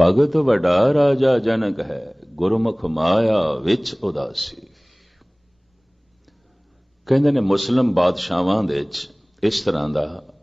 ਭਗਤ ਵਡਾ ਰਾਜਾ ਜਨਕ ਹੈ, ਗੁਰਮੁਖ ਮਾਇਆ ਵਿੱਚ ਉਦਾਸੀ। ਕਹਿੰਦੇ ਨੇ ਮੁਸਲਮ ਬਾਦਸ਼ਾਹਾਂ ਦੇ ਵਿੱਚ ਇਸ ਤਰ੍ਹਾਂ ਦਾ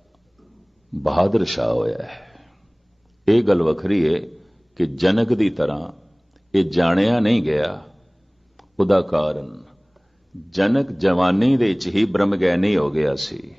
ਬਹਾਦਰ ਸ਼ਾਹ ਹੋਇਆ ਹੈ। ਇਹ ਗੱਲ ਵੱਖਰੀ ਏ ਕਿ ਜਨਕ ਦੀ ਤਰ੍ਹਾਂ ਇਹ ਜਾਣਿਆ ਨਹੀਂ ਗਿਆ। ਉਹਦਾ ਕਾਰਨ ਜਨਕ ਜਵਾਨੀ ਦੇ ਵਿੱਚ ਹੀ ਬ੍ਰਹਮਗਿਆਨੀ ਹੋ ਗਿਆ ਸੀ।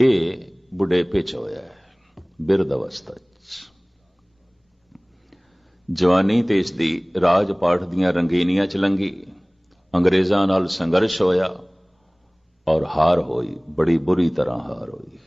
ਇਹ ਬੁਢੇਪੇ ਚ ਹੋਇਆ ਹੈ, ਬਿਰਧ ਅਵਸਥਾ ਚ। ਜਵਾਨੀ ਤੇ ਇਸ ਦੀ ਰਾਜ ਪਾਠ ਦੀਆਂ ਰੰਗੀਨੀਆਂ ਚ ਲੰਗੀ। ਅੰਗਰੇਜ਼ਾਂ ਨਾਲ ਸੰਘਰਸ਼ ਹੋਇਆ ਔਰ ਹਾਰ ਹੋਈ, ਬੜੀ ਬੁਰੀ ਤਰ੍ਹਾਂ ਹਾਰ ਹੋਈ।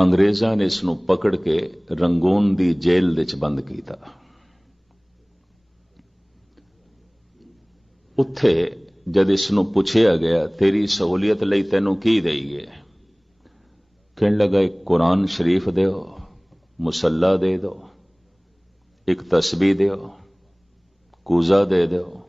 ਅੰਗਰੇਜ਼ਾਂ ਨੇ ਇਸ ਨੂੰ ਪਕੜ ਕੇ ਰੰਗੂਨ ਦੀ ਜੇਲ੍ਹ ਵਿੱਚ ਬੰਦ ਕੀਤਾ। ਉੱਥੇ ਜਦ ਇਸ ਨੂੰ ਪੁੱਛਿਆ ਗਿਆ, ਤੇਰੀ ਸਹੂਲੀਅਤ ਲਈ ਤੈਨੂੰ ਕੀ ਦੇਈਏ? ਕਹਿਣ ਲੱਗਾ ਇੱਕ ਕੁਰਾਨ ਸ਼ਰੀਫ ਦਿਓ। ਮੁਸੱਲਾ ਦੇ ਦਿਓ, ਇੱਕ ਤਸਬੀਹ ਦਿਓ, ਕੂਜ਼ਾ ਦੇ ਦਿਓ।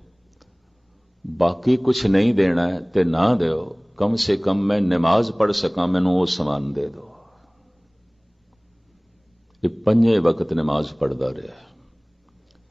ਬਾਕੀ ਕੁਝ ਨਹੀਂ ਦੇਣਾ ਹੈ ਤੇ ਨਾ ਦਿਓ। ਕਮ ਸੇ ਕਮ ਮੈਂ ਨਮਾਜ਼ ਪੜ੍ਹ ਸਕਾਂ, ਮੈਨੂੰ ਉਹ ਸਮਾਨ ਦੇ ਦਿਓ। ਇਹ ਪੰਜੇ ਵਕਤ ਨਮਾਜ਼ ਪੜਦਾ ਰਿਹਾ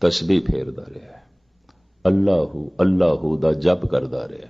ਤਸਬੀਹ ਫੇਰਦਾ ਰਿਹਾ ਅੱਲਾਹੂ ਅੱਲਾਹੂ ਦਾ ਜਪ ਕਰਦਾ ਰਿਹਾ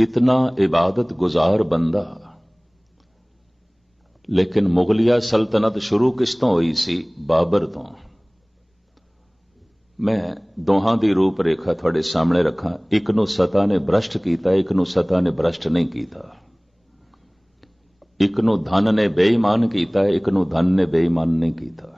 ਇਤਨਾ ਇਬਾਦਤ ਗੁਜ਼ਾਰ ਬੰਦਾ ਲੇਕਿਨ ਮੁਗਲਿਆ ਸਲਤਨਤ ਸ਼ੁਰੂ ਕਿਸ ਤੋਂ ਹੋਈ ਸੀ? ਬਾਬਰ ਤੋਂ। ਮੈਂ ਦੋਹਾਂ ਦੀ ਰੂਪ ਰੇਖਾ ਤੁਹਾਡੇ ਸਾਹਮਣੇ ਰੱਖਾਂ। ਇੱਕ ਨੂੰ ਸਤਾ ਨੇ ਭ੍ਰਸ਼ਟ ਕੀਤਾ, ਇੱਕ ਨੂੰ ਸਤਾ ਨੇ ਭ੍ਰਸ਼ਟ ਨਹੀਂ ਕੀਤਾ। ਇੱਕ ਨੂੰ ਧਨ ਨੇ ਬੇਈਮਾਨ ਕੀਤਾ, ਇੱਕ ਨੂੰ ਧਨ ਨੇ ਬੇਈਮਾਨ ਨਹੀਂ ਕੀਤਾ।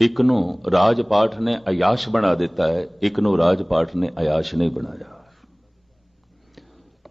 ਇੱਕ ਨੂੰ ਰਾਜ ਪਾਠ ਨੇ ਆਯਾਸ਼ ਬਣਾ ਦਿੱਤਾ ਹੈ, ਇੱਕ ਨੂੰ ਰਾਜ ਪਾਠ ਨੇ ਆਯਾਸ਼ ਨਹੀਂ ਬਣਾਇਆ।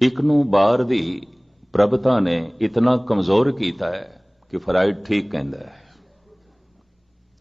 ਇੱਕ ਨੂੰ ਬਾਹਰ ਦੀ ਪ੍ਰਭਤਾ نے اتنا کمزور کیتا ہے کہ ਫਰਾਇਡ ٹھیک کہندہ ہے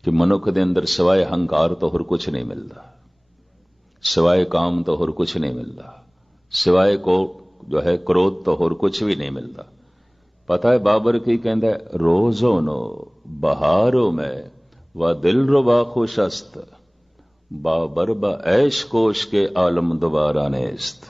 کہ منوک دے اندر سوائے ہنکار تو ہر کچھ نہیں ਮਿਲਦਾ। سوائے کام تو ہر کچھ نہیں ملتا سوائے کو جو ہے کروت تو ہر کچھ بھی نہیں ملتا پتہ ہے بابر کی کہندہ ہے روزوں نو بہاروں میں و دل ربا خوش است بابر با عیش کوش کے عالم دوبارہ نیست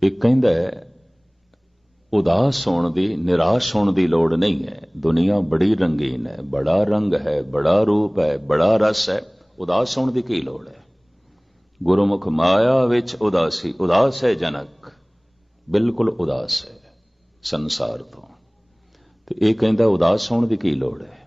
ایک کہندہ ہے ਉਦਾਸ ਹੋਣ ਦੀ, ਨਿਰਾਸ਼ ਹੋਣ ਦੀ ਲੋੜ ਨਹੀਂ ਹੈ। ਦੁਨੀਆ ਬੜੀ ਰੰਗੀਨ ਹੈ। ਬੜਾ ਰੰਗ ਹੈ, ਬੜਾ ਰੂਪ ਹੈ, ਬੜਾ ਰਸ ਹੈ। ਉਦਾਸ ਹੋਣ ਦੀ ਕੀ ਲੋੜ ਹੈ? ਗੁਰਮੁਖ ਮਾਇਆ ਵਿੱਚ ਉਦਾਸੀ, ਉਦਾਸ ਹੈ ਜਨਕ। ਬਿਲਕੁਲ ਉਦਾਸ ਹੈ ਸੰਸਾਰ ਤੋਂ। ਤੇ ਇਹ ਕਹਿੰਦਾ ਉਦਾਸ ਹੋਣ ਦੀ ਕੀ ਲੋੜ ਹੈ?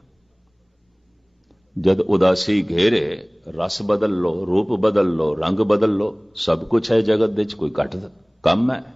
ਜਦ ਉਦਾਸੀ ਘੇਰੇ, ਰਸ ਬਦਲ ਲੋ ਰੂਪ ਬਦਲ ਲੋ ਰੰਗ ਬਦਲ ਲੋ ਸਭ ਕੁਝ ਹੈ ਜਗਤ ਵਿੱਚ, ਕੋਈ ਘਟ ਕੰਮ ਹੈ।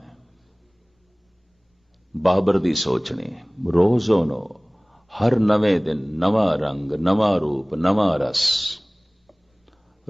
ਬਾਬਰ ਦੀ ਸੋਚਣੀ ਰੋਜ਼ੋਨੋ ਹਰ ਨਵੇਂ ਦਿਨ ਨਵਾਂ ਰੰਗ, ਨਵਾਂ ਰੂਪ, ਨਵਾਂ ਰਸ।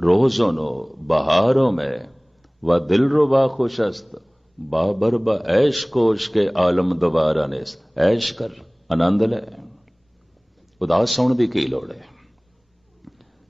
ਰੋਜ਼ੋ ਨੋ ਬਹਾਰੋ ਮੈਂ, ਵਾ ਦਿਲ ਰੁਬਾ ਖੁਸ਼ਸਤ ਬਾਬਰ ਬ ਐਸ਼ ਕੋਸ਼ ਕੇ ਆਲਮ ਦੁਬਾਰਾ ਨੇ ਐਸ਼ ਕਰ, ਆਨੰਦ ਲੈ। ਉਦਾਸ ਹੋਣ ਦੀ ਕੀ ਲੋੜ ਹੈ?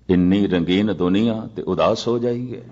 ਇੰਨੀ ਰੰਗੀਨ ਦੁਨੀਆ ਤੇ ਉਦਾਸ ਹੋ ਜਾਈਏ।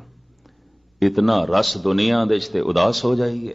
ਇਤਨਾ ਰਸ ਦੁਨੀਆ ਦੇ ਤੇ ਉਦਾਸ ਹੋ ਜਾਈਏ।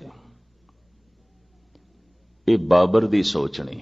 ਇਹ ਬਾਬਰ ਦੀ ਸੋਚਣੀ।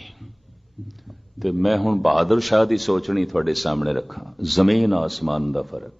ਤੇ ਮੈਂ ਹੁਣ ਬਹਾਦਰ ਸ਼ਾਹ ਦੀ ਸੋਚਣੀ ਤੁਹਾਡੇ ਸਾਹਮਣੇ ਰੱਖਾਂ। ਜ਼ਮੀਨ ਆਸਮਾਨ ਦਾ ਫ਼ਰਕ।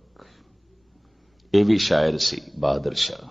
ਇਹ ਵੀ ਸ਼ਾਇਰ ਸੀ ਬਹਾਦਰ ਸ਼ਾਹ।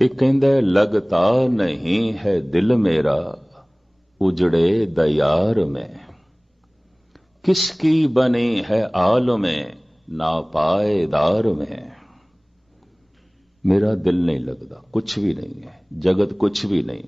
ਇਹ ਕਹਿੰਦਾ ਲਗਤਾ ਨਹੀਂ ਹੈ ਦਿਲ ਮੇਰਾ ਉਜੜੇ ਦਿਆਰ ਮੈਂ। ਕਿਸ ਕੀ ਬਣੀ ਹੈ ਆਲਮੇ ਨਾ ਪਾਏਦਾਰ ਮੈਂ। ਮੇਰਾ ਦਿਲ ਨਹੀਂ ਲੱਗਦਾ, ਕੁਛ ਵੀ ਨਹੀਂ ਹੈ, ਜਗਤ ਕੁਛ ਵੀ ਨਹੀਂ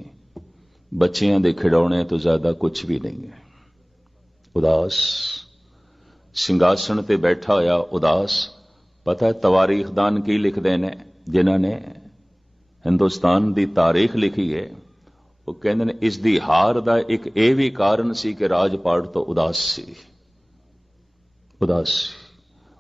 ਬੱਚਿਆਂ ਦੇ ਖਿਡੌਣੇ ਤੋਂ ਜ਼ਿਆਦਾ ਕੁਝ ਵੀ ਨਹੀਂ ਹੈ। ਉਦਾਸ, ਸਿੰਘਾਸਣ ਤੇ ਬੈਠਾ ਹੋਇਆ ਉਦਾਸ, ਪਤਾ ਹੈ ਤਵਾਰੀਖਦਾਨ ਕੀ ਲਿਖਦੇ ਨੇ, ਜਿਨ੍ਹਾਂ ਨੇ ਹਿੰਦੁਸਤਾਨ ਦੀ ਤਾਰੀਖ ਲਿਖੀ ਹੈ। ਉਹ ਕਹਿੰਦੇ ਨੇ, ਇਸ ਦੀ ਹਾਰ ਦਾ ਇੱਕ ਇਹ ਵੀ ਕਾਰਨ ਸੀ ਕਿ ਰਾਜਪਾਟ ਤੋਂ ਉਦਾਸ ਸੀ। ਉਦਾਸ ਸੀ।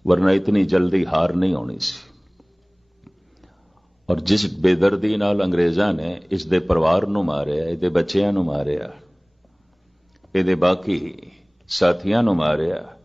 ਵਰਨਾ ਇਤਨੀ ਜਲਦੀ ਹਾਰ ਨਹੀਂ ਆਉਣੀ ਸੀ। ਔਰ ਜਿਸ ਬੇਦਰਦੀ ਨਾਲ ਅੰਗਰੇਜ਼ਾਂ ਨੇ ਇਸ ਦੇ ਪਰਿਵਾਰ ਨੂੰ ਮਾਰਿਆ, ਇਹਦੇ ਬੱਚਿਆਂ ਨੂੰ ਮਾਰਿਆ, ਇਹਦੇ ਬਾਕੀ ਸਾਥੀਆਂ ਨੂੰ ਮਾਰਿਆ,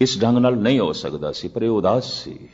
ਇਸ ਢੰਗ ਨਾਲ ਨਹੀਂ ਹੋ ਸਕਦਾ ਸੀ, ਪਰ ਇਹ ਉਦਾਸ ਸੀ।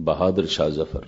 ਬਹਾਦਰ ਸ਼ਾਹ ਜ਼ਫਰ।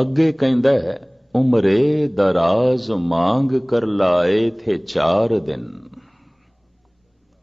ਅੱਗੇ ਕਹਿੰਦਾ ਹੈ, ਉਮਰੇ ਦਰਾਜ਼ ਮੰਗ ਕਰ ਲਾਏ ਥੇ ਚਾਰ ਦਿਨ।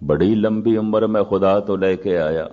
ਬੜੀ ਲੰਬੀ ਉਮਰ ਮੈਂ ਖੁਦਾ ਤੋਂ ਲੈ ਕੇ ਆਇਆ।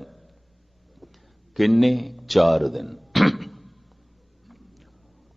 ਕਿੰਨੇ 4 ਦਿਨ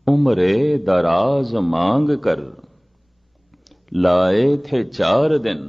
उम्रे दराज मांग कर लाए थे चार दिन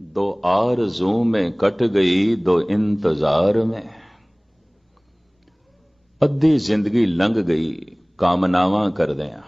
दो आरजू में कट गई दो इंतजार में ਅੱਧੀ ਜ਼ਿੰਦਗੀ ਲੰਘ ਗਈ ਕਾਮਨਾਵਾਂ ਕਰਦਿਆਂ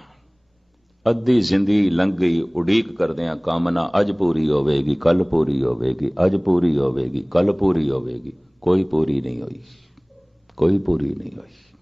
ਅੱਧੀ ਜ਼ਿੰਦਗੀ ਲੰਘ ਗਈ ਉਡੀਕ ਕਰਦਿਆਂ ਕਾਮਨਾ ਅੱਜ ਪੂਰੀ ਹੋਵੇਗੀ ਕੱਲ ਪੂਰੀ ਹੋਵੇਗੀ ਅੱਜ ਪੂਰੀ ਹੋਵੇਗੀ ਕੱਲ ਪੂਰੀ ਹੋਵੇਗੀ ਕੋਈ ਪੂਰੀ ਨਹੀਂ ਹੋਈ ਕੋਈ ਪੂਰੀ ਨਹੀਂ ਹੋਈ।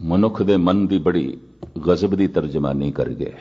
ਮਨੁੱਖ ਦੇ ਮਨ ਦੀ ਬੜੀ ਗਜ਼ਬ ਦੀ ਤਰਜਮਾਨੀ ਕਰ ਗਏ।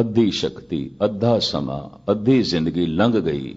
ਅੱਧੀ ਸ਼ਕਤੀ, ਅੱਧਾ ਸਮਾਂ, ਅੱਧੀ ਜ਼ਿੰਦਗੀ ਲੰਘ ਗਈ,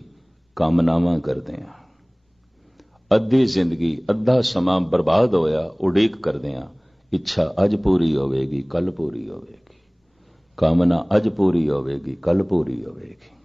ਕਾਮਨਾਵਾਂ ਕਰਦੇ ਆ। ਅੱਧੀ ਜ਼ਿੰਦਗੀ, ਅੱਧਾ ਸਮਾਂ ਬਰਬਾਦ ਹੋਇਆ, ਉਡੀਕ ਕਰਦੇ ਆ। ਇੱਛਾ ਅੱਜ ਪੂਰੀ ਹੋਵੇਗੀ ਕੱਲ ਪੂਰੀ ਹੋਵੇਗੀ। ਕਾਮਨਾ ਅੱਜ ਪੂਰੀ ਹੋਵੇਗੀ ਕੱਲ ਪੂਰੀ ਹੋਵੇਗੀ।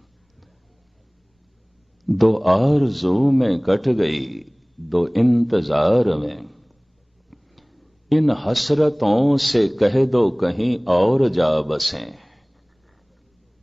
दो आरजू में कट गई दो इंतजार में इन हसरतों से कह दो कहीं और जा बसें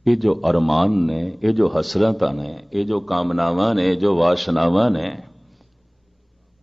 ਇਹ ਜੋ ਅਰਮਾਨ ਨੇ ਇਹ ਜੋ ਹਸਰਤਾਂ ਨੇ ਇਹ ਜੋ ਕਾਮਨਾਵਾਂ ਨੇ ਜੋ ਵਾਸ਼ਨਾਵਾਂ ਨੇ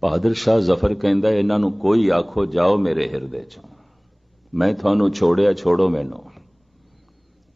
ਬਹਾਦਰ ਸ਼ਾਹ ਜ਼ਫਰ ਕਹਿੰਦਾ ਇਹਨਾਂ ਨੂੰ ਕੋਈ ਆਖੋ ਜਾਓ ਮੇਰੇ ਹਿਰਦੇ ਚੋਂ ਮੈਂ ਤੁਹਾਨੂੰ ਛੋੜਿਆ ਛੋੜੋ ਮੈਨੂੰ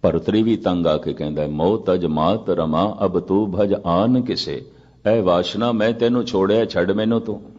ਭਰਤਰੀ ਵੀ ਤੰਗ ਆ ਕੇ ਕਹਿੰਦਾ, ਮੌਤ ਅਜਮਾਤ ਰਮਾ, ਅਬ ਤੂੰ ਭਜ ਆਨ ਕਿਸੇ? ਐ ਵਾਸ਼ਨਾ ਮੈਂ ਤੈਨੂੰ ਛੋੜਿਆ, ਛੱਡ ਮੈਨੂੰ ਤੂੰ।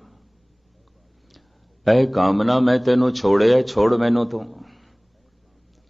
ਐ ਕਾਮਨਾ ਮੈਂ ਤੈਨੂੰ ਛੋੜਿਆ, ਛੋੜ ਮੈਨੂੰ ਤੂੰ।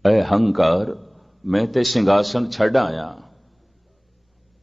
ਐ ਹੰਕਾਰ, ਮੈਂ ਤੇ ਸਿੰਘਾਸਨ ਛੱਡ ਆਇਆ।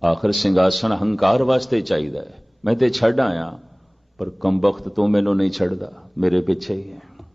ਆਖਰ ਸਿੰਘਾਸਨ ਹੰਕਾਰ ਵਾਸਤੇ ਚਾਹੀਦਾ ਹੈ। ਮੈਂ ਤੇ ਛੱਡ ਆਇਆ, ਪਰ ਕੰਬਖਤ ਤੂੰ ਮੈਨੂੰ ਨਹੀਂ ਛੱਡਦਾ। ਮੇਰੇ ਪਿੱਛੇ ਹੀ ਹੈ।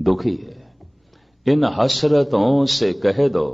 ਦੁਖੀ ਹੈ। इन हसरतों से कह दो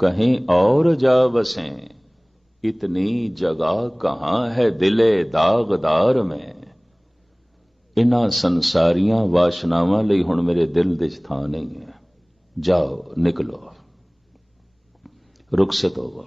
कहीं और जा बसें इतनी जगह कहां है दिले दागदार में ਇਨ੍ਹਾਂ ਸੰਸਾਰੀਆਂ ਵਾਸ਼ਨਾਵਾਂ ਲਈ ਹੁਣ ਮੇਰੇ ਦਿਲ ਦੇ 'ਚ ਥਾਂ ਨਹੀਂ ਹੈ ਜਾਓ ਨਿਕਲੋ ਰੁਖਸਤ ਹੋਵੋ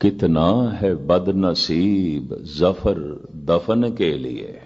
कितना है बदनसीब जफर दफन के लिए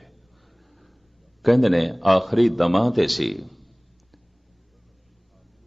ਕਹਿੰਦੇ ਨੇ ਆਖਰੀ ਦਮਾਂ ਤੇ ਸੀ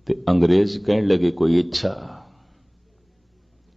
ਤੇ ਅੰਗਰੇਜ਼ ਕਹਿਣ ਲੱਗੇ, ਕੋਈ ਇੱਛਾ?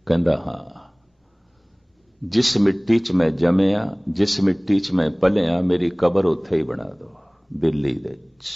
ਕਹਿੰਦਾ, ਹਾਂ। ਜਿਸ ਮਿੱਟੀ 'ਚ ਮੈਂ ਜੰਮਿਆ, ਜਿਸ ਮਿੱਟੀ 'ਚ ਮੈਂ ਪਲਿਆ, ਮੇਰੀ ਕਬਰ ਉੱਥੇ ਹੀ ਬਣਾ ਦਿਓ ਦਿੱਲੀ ਦੇ ਵਿੱਚ।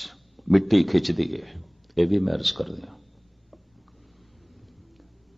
ਮਿੱਟੀ ਖਿੱਚਦੀ ਹੈ ਇਹ ਵੀ ਮੈਂ ਅਰਜ਼ ਕਰਦਾ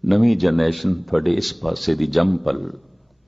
ਨਵੀਂ ਜਨਰੇਸ਼ਨ ਤੁਹਾਡੇ ਇਸ ਪਾਸੇ ਦੀ ਜੰਮਪਲ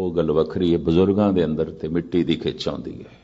ਉਹ ਗੱਲ ਵੱਖਰੀ ਹੈ ਬਜ਼ੁਰਗਾਂ ਦੇ ਅੰਦਰ ਤੇ ਮਿੱਟੀ ਦੀ ਖਿੱਚ ਆਉਂਦੀ ਹੈ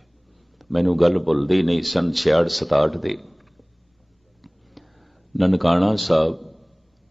ਮੈਨੂੰ ਗੱਲ ਭੁੱਲਦੀ ਨਹੀਂ, ਸਨ 66 67 ਦੀ। ਨਨਕਾਣਾ ਸਾਹਿਬ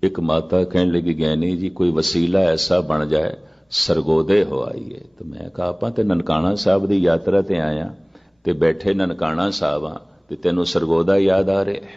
ਇੱਕ ਮਾਤਾ ਕਹਿਣ ਲੱਗੀ, ਗਿਆਨੀ ਜੀ, ਕੋਈ ਵਸੀਲਾ ਐਸਾ ਬਣ ਜਾਏ, ਸਰਗੋਦੇ ਹੋ ਆਈਏ। ਤੇ ਮੈਂ ਕਹਾ, ਆਪਾਂ ਤੇ ਨਨਕਾਣਾ ਸਾਹਿਬ ਦੀ ਯਾਤਰਾ ਤੇ ਆਇਆ ਤੇ ਬੈਠੇ ਨਨਕਾਣਾ ਸਾਹਿਬ ਆ ਤੇ ਤੈਨੂੰ ਸਰਗੋਦਾ ਯਾਦ ਆ ਰਿਹਾ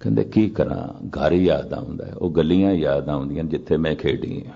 ਕਹਿੰਦੇ, ਕੀ ਕਰਾਂ? ਘਰ ਯਾਦ ਆਉਂਦਾ ਉਹ ਗਲੀਆਂ ਯਾਦ ਆਉਂਦੀਆਂ ਜਿੱਥੇ ਮੈਂ ਖੇਡੀ ਆ।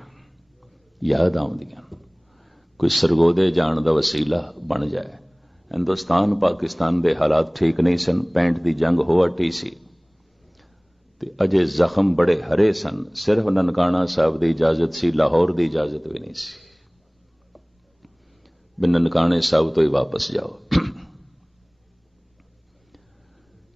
ਯਾਦ ਆਉਂਦੀਆਂ ਕੋਈ ਸਰਗੋਦੇ ਜਾਣ ਦਾ ਵਸੀਲਾ ਬਣ ਜਾਏ। ਹਿੰਦੁਸਤਾਨ ਪਾਕਿਸਤਾਨ ਦੇ ਹਾਲਾਤ ਠੀਕ ਨਹੀਂ ਸਨ। 65 ਦੀ ਜੰਗ ਹੋ ਹਟੀ ਸੀ। ਤੇ ਅਜੇ ਜ਼ਖਮ ਬੜੇ ਹਰੇ ਸਨ। ਸਿਰਫ ਨਨਕਾਣਾ ਸਾਹਿਬ ਦੀ ਇਜਾਜ਼ਤ ਸੀ, ਲਾਹੌਰ ਦੀ ਇਜਾਜ਼ਤ ਵੀ ਨਹੀਂ ਸੀ। ਬਿਨ ਨਨਕਾਣੇ ਸਾਹਿਬ ਤੋਂ ਹੀ ਵਾਪਸ ਜਾਓ।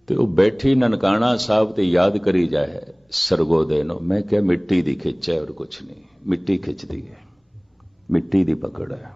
ਤੇ ਉਹ ਬੈਠੀ ਨਨਕਾਣਾ ਸਾਹਿਬ ਤੇ ਯਾਦ ਕਰੀ ਜਾਏ ਸਰਗੋਦੇ ਨੂੰ। ਮੈਂ ਕਿਹਾ, ਮਿੱਟੀ ਦੀ ਖਿੱਚ ਹੈ ਔਰ ਕੁਛ ਨਹੀਂ। ਮਿੱਟੀ ਖਿੱਚਦੀ ਹੈ। ਮਿੱਟੀ ਦੀ ਪਕੜ ਹੈ।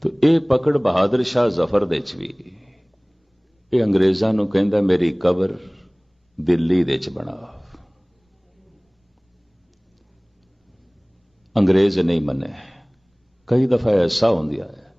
ਤੋ ਇਹ ਪਕੜ ਬਹਾਦਰ ਸ਼ਾਹ ਜ਼ਫਰ ਦੇ ਚ ਵੀ। ਇਹ ਅੰਗਰੇਜ਼ਾਂ ਨੂੰ ਕਹਿੰਦਾ, ਮੇਰੀ ਕਬਰ ਦਿੱਲੀ ਦੇ ਚ ਬਣਾ। ਅੰਗਰੇਜ਼ ਨਹੀਂ ਮੰਨੇ। ਕਈ ਦਫਾ ਐਸਾ ਹੁੰਦੀ ਹੈ,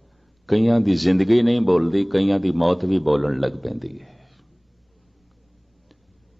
ਕਈਆਂ ਦੀ ਜ਼ਿੰਦਗੀ ਨਹੀਂ ਬੋਲਦੀ, ਕਈਆਂ ਦੀ ਮੌਤ ਵੀ ਬੋਲਣ ਲੱਗ ਪੈਂਦੀ ਹੈ।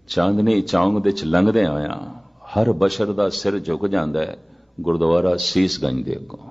ਚਾਂਦਨੀ ਚੌਂਗ ਦੇ ਚ ਲੰਘਦੇ ਆਇਆ ਹਰ ਬਸ਼ਰ ਦਾ ਸਿਰ ਝੁਕ ਜਾਂਦਾ ਹੈ, ਗੁਰਦੁਆਰਾ ਸੀਸਗੰਜ ਦੇ ਅੱਗੋਂ।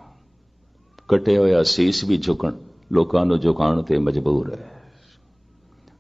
ਕਟੇ ਹੋਇਆ ਸੀਸ ਵੀ ਝੁਕਣ, ਲੋਕਾਂ ਨੂੰ ਝੁਕਾਉਣ ਤੇ ਮਜਬੂਰ ਹੈ।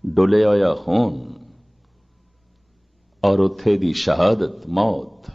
ਡੁੱਲਿਆ ਹੋਇਆ ਹੋਣ ਔਰ ਉੱਥੇ ਦੀ ਸ਼ਹਾਦਤ, ਮੌਤ।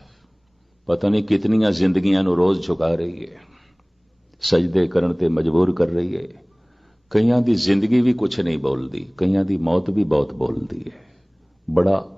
ਪਤਾ ਨਹੀਂ ਕਿਤਨੀਆਂ ਜ਼ਿੰਦਗੀਆਂ ਨੂੰ ਰੋਜ਼ ਝੁਕਾ ਰਹੀ ਹੈ ਸਜਦੇ ਕਰਨ ਤੇ ਮਜਬੂਰ ਕਰ ਰਹੀ ਹੈ ਕਈਆਂ ਦੀ ਜ਼ਿੰਦਗੀ ਵੀ ਕੁਝ ਨਹੀਂ ਬੋਲਦੀ, ਕਈਆਂ ਦੀ ਮੌਤ ਵੀ ਬਹੁਤ ਬੋਲਦੀ ਹੈ ਬੜਾ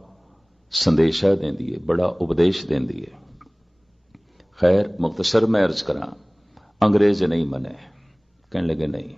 ਸੰਦੇਸ਼ਾ ਦਿੰਦੀ ਹੈ ਬੜਾ ਉਪਦੇਸ਼ ਦਿੰਦੀ ਹੈ ਖੈਰ ਮੁਖਤਸਰ ਮੈਂ ਅਰਜ਼ ਕਰਾਂ, ਅੰਗਰੇਜ਼ ਨਹੀਂ ਮਨੇ। ਕਹਿਣ ਲੱਗੇ, ਨਹੀਂ,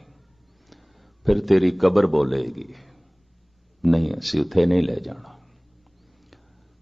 ਫਿਰ ਤੇਰੀ ਕਬਰ ਬੋਲੇਗੀ। ਨਹੀਂ, ਅਸੀਂ ਉੱਥੇ ਨਹੀਂ ਲੈ ਜਾਣਾ।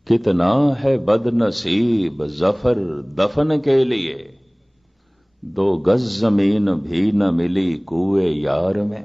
کتنا ہے بد نصیب ظفر دفن کے لیے۔ دو گز زمین بھی نہ ملی کوئے یار میں۔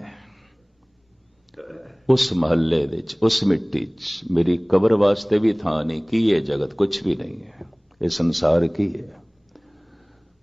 اس محلے دچ اس مٹی چ میری قبر واسطے بھی تھا نہیں کی یہ جگت کچھ بھی نہیں ہے۔ یہ سنسار کی ہے۔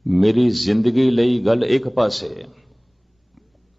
میری زندگی لئی گل ایک پاسے۔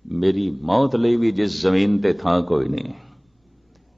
میری موت لئی بھی جس زمین تے تھا کوئی نہیں۔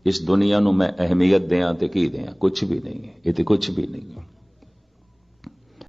ਇਸ ਦੁਨੀਆ ਨੂੰ ਮੈਂ ਅਹਿਮੀਅਤ ਦਿਆਂ ਤੇ ਕੀ ਦਿਆਂ? ਕੁਝ ਵੀ ਨਹੀਂ ਹੈ। ਇਹ ਤੇ ਕੁਝ ਵੀ ਨਹੀਂ ਹੈ।